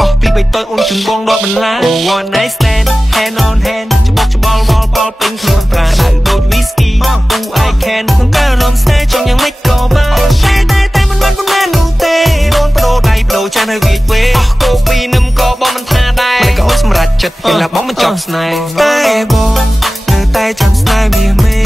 អស់ពីបៃតងអូនជំបងដល់បន្លា One night stand hand on hand ច្បុកច្បល់វល់បល់ពេញខ្លួនប្រាណដូច whisky who I can ក្នុងការរំស្នេហ៍ចង់យ៉ាងម៉េចក៏បានតែតែតែមិនបានប៉ុណ្ណានោះទេដូនបដូរដៃបដូរចាស់នៅវាវេអស់គោពីនឹមក៏បងមិនថាដែរតែក៏អូនសម្រាប់ចិត្តពេលណាបងមិនចង់ស្នេហ៍តែបងនៅតែចាំស្នេហ៍មាមេ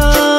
Oh.